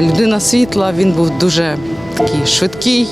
людина світла, він був дуже такий швидкий,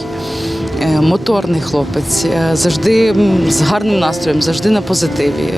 е, моторний хлопець, е, завжди з гарним настроєм, завжди на позитиві,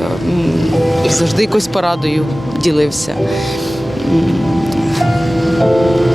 е, завжди якоюсь порадою ділився.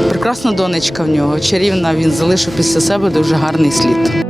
Прекрасна донечка в нього, чарівна, він залишив після себе дуже гарний слід.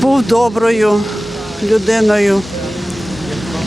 Був доброю людиною,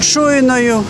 чуйною,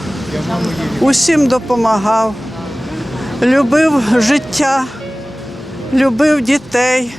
усім допомагав, любив життя, любив дітей,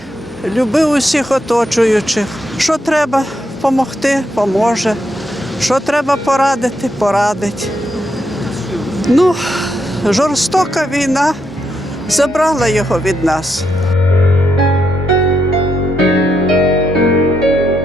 любив усіх оточуючих. Що треба допомогти, поможе. Що треба порадити, порадить. Ну, жорстока війна забрала його від нас.